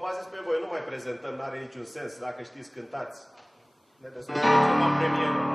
v-a zis pe voi, nu mai prezentăm, n-are niciun sens, dacă știți, cântați. Ne descurcăm la premieră.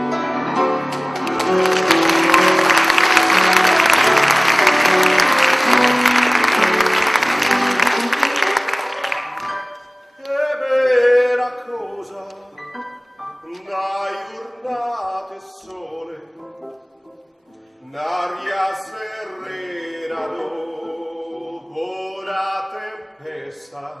L'aria serena dopo la tempesta.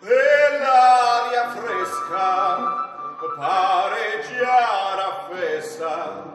E l'aria fresca pare già la festa.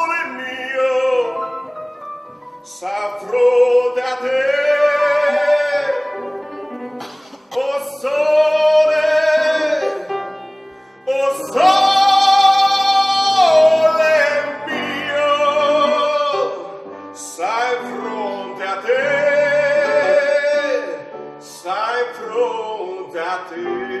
A te.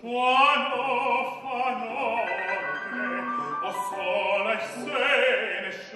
Quando fa notte, o sole sene scene,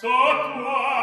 so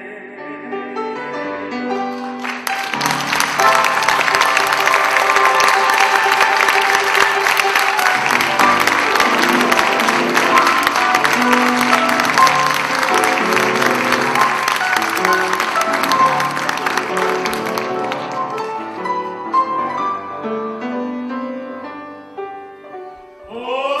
Oh!